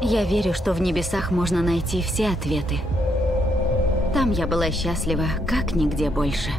Я верю, что в небесах можно найти все ответы. Там я была счастлива, как нигде больше.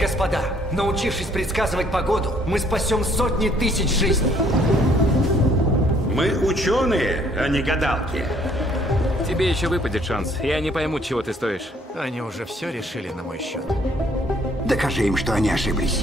Господа, научившись предсказывать погоду, мы спасем сотни тысяч жизней. Мы ученые, а не гадалки. Тебе еще выпадет шанс, и они поймут, чего ты стоишь. Они уже все решили на мой счет. Докажи им, что они ошиблись.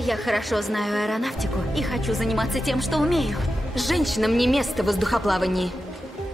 Я хорошо знаю аэронавтику и хочу заниматься тем, что умею. Женщинам не место в воздухоплавании.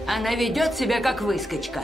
Она ведет себя как выскочка.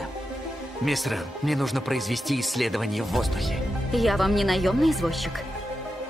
Мисс Рэн, мне нужно произвести исследование в воздухе. Я вам не наемный извозчик.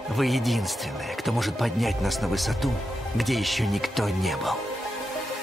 Вы единственная, кто может поднять нас на высоту, где еще никто не был.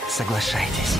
Соглашайтесь.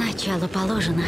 Начало положено.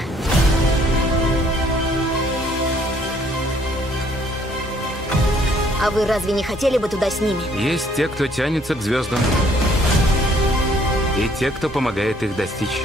А вы разве не хотели бы туда с ними? Есть те, кто тянется к звездам. И те, кто помогает их достичь.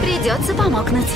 Придется помогнуть.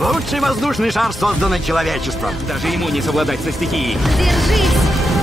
Лучший воздушный шар, созданный человечеством. Даже ему не совладать со стихией. Держись!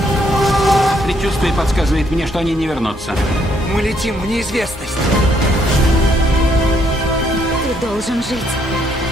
Предчувствие подсказывает мне, что они не вернутся. Мы летим в неизвестность. Ты должен жить.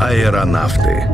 Аэронавты.